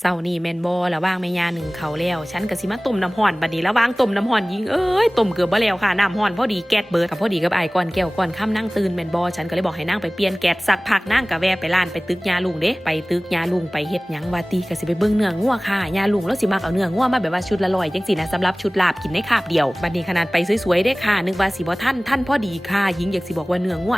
เศร้านี่แมนบอระว่างแม่ยาหนึ่งเขาแล้ว ฉันก็สิมาต้มน้ำห่อนบัดนี้ระว่างต้มน้ำห่อนยิงเอ้ยต้มเกือบบ่แล้วค่ะน้ำห่อนพอดีแก๊สเบิดกับพอดีกับไอ้ก่อนแก้วก่อนค่ำนั่งตื่นแมนบอฉันก็เลยบอกให้นั่งไปเปลี่ยนแก๊สสักพักนั่งกะแวไปร้านไปตึกยาลุงเด้ไปตึกยาลุงไปเฮ็ดยังวาตีก็สิไปเบิ่งเนื้องัวค่ะยาลุงแล้วสิมักเอาเนื้องัวมาแบบว่าชุดละร้อยจังสินะสำหรับชุดลาบกินในคาบเดียวบัดนี้ขนาดไปสวยๆได้ค่ะนึกว่าสิบ่ท่านท่านพอดีค่ะยิงอยากสิบอกว่าเนื้องัว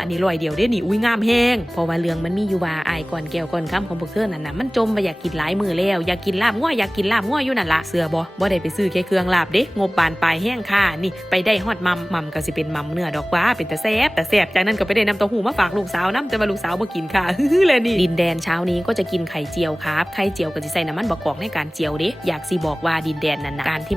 อันนี้ร้อยเดียวเด้นี่อุ้ยงามแฮงเพราะว่าเรื่องมันมีอยู่ว่าไอ้ก่อนแก้วก่อนค่ำของพวกเธอนั่นน่ะมันจมไปอยากกินหลายมือแล้ว อยากกินลาบงัวอยากกินลาบงัวอยู่นั่นละเสือบ่บ่ได้ไปซื้อแค่เครื่องลาบเด้งบบานปลายแห้งค่ะนี่ไปได้ฮอดมัมมัมก็สิเป็นมัมเนื้อดอกว่าเป็นแต่แซ่บแต่แซ่บจากนั้นก็ไปได้น้ำเต้าหู้มาฝากลูกสาวน้ำแต่ว่าลูกสาวบ่กินค่ะเลยนี่ดินแดนเช้านี้ก็จะกินไข่เจียวครับไข่เจียวก็จะใส่น้ำมันบกกอกในการเจียวเด้อยากสิบอกว่าดินแดนนั้นนะการที่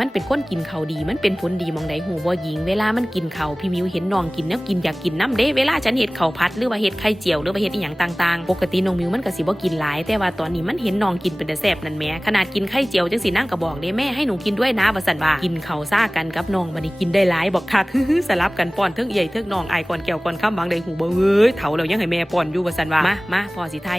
มันเป็นคนกินเขาวดี มันเป็นผลดีมองใดหูบ่ยิง เวลามันกินเขาวพี่มิวเห็นน้องกินแล้วกินอยากกินน้ำเด้เวลาฉันเห็ดเขาวพัดหรือว่าเห็ดไข่เจียวหรือว่าเห็ดอีหยังต่างๆ ปกติน้องมิวมันก็สิบ่กินหลาย แต่ว่าตอนนี้มันเห็นน้องกินเป็นแต่แซ่บนั่นแม่ขนาดกินไข่เจียวจังสินั่งก็บอกเด้แม่ให้หนูกินด้วยนะว่าสันว่ากินเขาซ่ากันกับน้องบัดนี้กินได้หลายบอกคักฮึสลับกันป้อนเทิงใหญ่เทิงน้องไอก่อนแก้วก่อนข้ามบางใดหูบ่เอ้ยเฒ่าแล้วยังให้แม่ป้อนอยู่ว่าสันว่ามามาพอสิถ่าย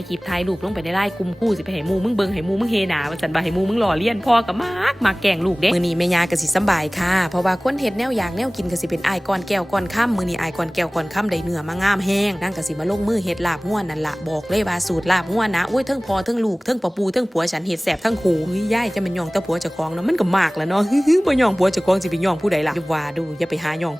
คลิปถ่ายรูปลงไปในไลน์กลุ่มคู่สิไปให้หมูมึงเบิ่งให้หมูมึงเฮหนาว่าสันว่าให้หมูมึงหล่อเลี้ยนพ่อก็มากมาแกงลูกเด้มือนี้แม่ยาก็สิสบายค่ะเพราะว่าคนเฮ็ดแนวอย่างแนวกินก็สิเป็นไอก่อนแก้วก่อนค่ำมื้อนี้ไอก่อนแก้วก่อนค่ำได้เนื้อมางามแห้งนั่งก็สิมาลงมือเฮ็ดลาบง่วนนั่นล่ะบอกเลยว่าสูตรลาบง่วนนะโอ้ยเทั้งพอเทั้งลูกเทั้งปะปูเทั้งผัวฉันเฮ็ดแซ่บทั้งคู่ยยายจะมันย่องต่ผัวจ้าของเนาะมันก็มากแล้วเนาะบ่ย่องผัวจ้าของสิไปย่องผู้ใดล่ะอย่าว่าดูอย่าไปหาย่อง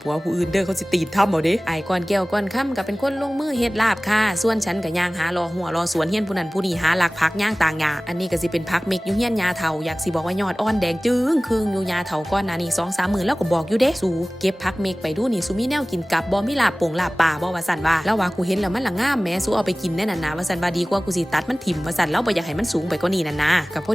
ผัวผู้อื่นเด้อเขาสิตีนทำเอาเด้ไอ้ก่อนแก้วก่อนค่ำก็เป็นคนลงมือเฮ็ดลาบค่ะส่วนฉันก็ย่างหารอหัวรอสวนเฮียนผู้นั้นผู้นี้หาหลักพักย่างต่างหญ้าอันนี้ก็สิเป็นพักเมกอยู่เฮียนยาเฒ่าอยากสิบอกว่ายอดอ่อนแดงจึ้งครึ่งอยู่ยาเฒ่าก้อนนานี่2 3มื้อแล้วก็บอกอยู่เด้สูเก็บพักเมกไปดูนี่สูมีแนวกินกับบ่มีลาบโป่งลาบป่าบ่ว่าซั่นว่าแล้วว่ากูเห็นแล้วมันละง่ามแม้สูเอาไปกินแน่นั่นนะว่าซั่นว่าดีกว่ากูสิตัดมันถิ่มว่าซั่นแล้วบ่อยากให้มันสูงไปกว่านี้นั่นนะก็พอ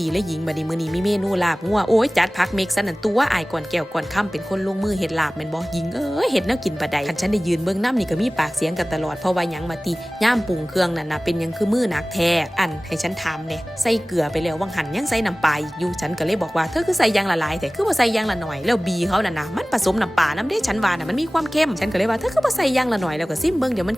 ดีเลยหญิงบัดนี้มือนี้มีเมนูลาบงัวโอ้ยจัดพักเมกซะนั่นตัวอายก่อนแก้วก่อนค่ำเป็นคนลงมือเฮ็ดลาบแม่นบ่หญิงเอ้ยเฮ็ดแนวกินบ่ได้คันฉันได้ยืนเบิ่งน้ำนี่ก็มีปากเสียงกันตลอดเพราะว่ายังมาติย่ามปรุงเครื่องนั่นนะเป็นยังคือมือหนักแท้อันให้ฉันถามแหน่ใส่เกลือไปแล้ววังหันยังใส่น้ำปลาอีกอยู่ฉันก็เลยบอกว่าเธอคือใส่ยางละลายแต่คือบ่าใส่ยางละหน่อยแล้วบีเขาน่ะนะมันผสมน้ำปลาน้ำเด้ฉันว่าน่ะมันมีความเค็มฉันก็เลยว่าเธอคือบ่าใส่ยางละหน่อยแล้วก็ซิมเบิ่งเดี๋ยวมัน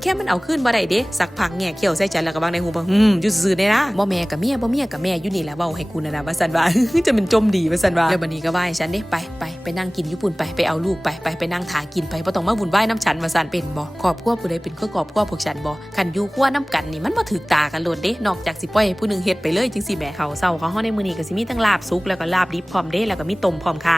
เค็มมันเอาขึ้นบ่ได้เด้สักพักแง่เขียวใส่ฉันแล้วก็บางในหูบ่อืมอยู่ซื่อๆเด้นะบ่แม่กับเมียบ่เมียกับแม่อยู่นี่ี่แหละว้าให้กูนะนะว่าซั่นว่าจะเป็นจมดีว่าซั่นว่าแล้วบัดนี้ก็ว่าให้ฉันเด้ไปไปไปนั่งกินญี่ปุ่นไปไปเอาลูกไปไปไปนั่งถากินไปบ่ต้องมาวุ่นวายน้ำฉันว่าซั่นเป็นบ่ครอบครัวผู้ใดเป็นคือครอบครัวพวกฉันบ่คันอยู่ครัวน้ำกันนี่มันบ่ถูกตากันโลดเด้นอกจากสิปล่อยให้ผู้หนึงเฮ็ดไปเลยจังซี่แหมเขาวเซาเของเฮาในมื้อนี้ก็สิมีทั้งลาบสุกแล้วก็ลาบดิบพร้อมเด้แล้วก็มีต้มพร้อมค่ะ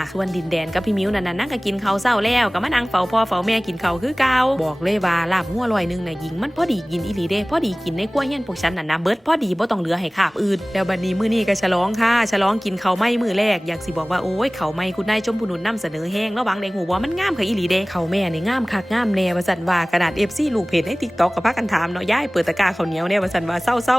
ส่วนดินแดนกับพี่มิ้วนั่นน่ะนั่งก็กินข้าวเช้าแล้วก็มานั่งเฝ้าพ่อเฝ้าแม่กินข้าวคือเก่าบอกเลยว่าลาบงัวลอยนึงน่ะหญิงมันพอดีกินอีหลีเด้พอดีกินในครัวเฮียนพวกฉันน่ะนะเบิดพอดีบ่ต้องเหลือให้คาบอื่นแล้วบัดนี้มื้อนี้ก็ฉลองค่ะฉลองกินข้าวไหม้มื้อแรกอยากสิบอกว่าโอ้ยข้าวไหม้คุณนายชมพูนุนนำเสนอแห้งระหวังในหูว่ามันงามค่ะอีหลีเด้ข้าวแม่นี่งามคักงามแน่ว่าซั่นว่าขนาด FC ลูกเพจใน TikTok ก็พากันถามเนาะยายเปิดตะกร้าข้าวเหนียวแน่ว่าซั่นว่าเศร้า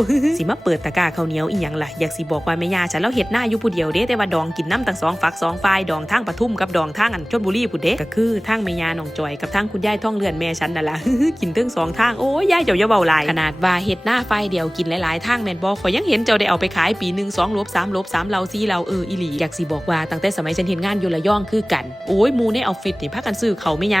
ๆสิมาเปิดตะกร้าข้าวเหนียวอีหยังล่ะอยากสิบอกว่าแม่ย่าฉันแล้วเฮ็ดหน้าอยู่ผู้เดียวเด้แต่ว่าดองกินน้ำตั้งสองฝักสองฝ่ายดองทางปทุมกับดองทางอันชลบุรีผู้เด้ก็คือทางแม่ย่าน้องจอยกับทางคุณยายท่องเรือนแม่ฉันนั่นล่ะกินทั้งสองทางโอ้ยยายเจ้าอย่าเบาหลายขนาดว่าเฮ็ดหน้าไฟเดียวกินหลายๆทางแม่นบ่ข่อยยังเห็นเจ้าได้เอาไปขายปีหนึ่งสองลบสามลบสามเราสี่เราเอออีหลีอยากสิบอกว่าตั้งแต่สมัยฉันเห็นงานอยู่ระยองคือกันโอ้ยมูในออฟฟิศนี่พากันซื้อเขาวแม่ยา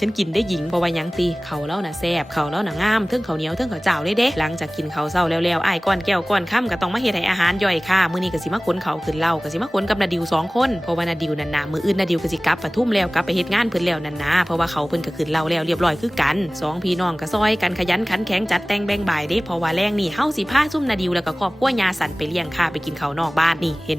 ฉันกินได้หญิงเพราะว่ายังตีเขาเล่าน่ะแซ่บเขาเล่าน่ะงามเทิงเขาเหนียวเทิงเขาเจ้าเลยเด้หลังจากกินเขาวเช้าแล้วๆไอ้ก้อนแก้วก้อนค่ำก็ต้องมาเฮ็ดให้อาหารย่อยค่ะมื้อนี้ก็สิมาขนเขาขึ้นเล่าก็สิมาขนกับนาดิวสองคนเพราะว่านาดิวนั่นน่ะมืออื่นนาดิวก็สิกลับปทุมแล้วกลับไปเฮ็ดงานเพิ่นแล้วนั่นนะเพราะว่าเขาเพิ่นก็ขึ้นเล่าแล้วเรียบร้อยคือกันสองพี่น้องก็ซอยกันขยันขันแข็งจัดแต่งแบ่งบ่ายเด้เพราะว่าแรงนี่เฮาสิพาซุ่มนาดิวแล้วก็ครอบครัวยาสันไปเลี้ยงข้าไปกินข้านอกบ้านนี่เห็น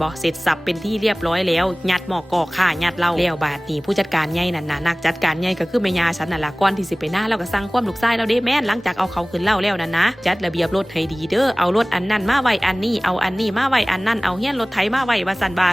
บ่เสร็จสับเป็นที่เรียบร้อยแล้วยัดหมอกกอกข้ายัดเล้าแล้วบาดนี่ผู้จัดการใหญ่นั่นน่ะนักจัดการใหญ่ก็คือแม่ยาฉันน่ะละก่อนที่สิไปหน้าเราก็สั่งความลูกชายเราเด้แม่นหลังจากเอาเขาขึ้นเล้าแล้วนั่นนะจัดระเบียบรถให้ดีเด้อเอารถอันนั้นมาไว้อันนี้เอาอันนี้มาไว้อันนั้นเอาเฮียนรถไถมาไว้ว่าสันบ่า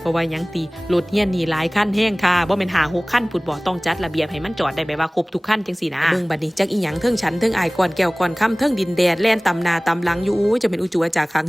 เพราะว่ายังตีรถเฮียนนี่หลายขั้นแห้งค่ะบ่แม่นหาหกขั้นผุดบ่ต้องจัดระเบียบให้มันจอดได้แบบว่าครบทุกขั้นจังซี่นะเบิ่งบัดนี้จักอีหยังเทิงฉันเทิงอายก่อนแก้วก่อนค่ำเทิงดินแดดแล่นตำนาตำลังอยู่จะเป็นอุจัวจากขัง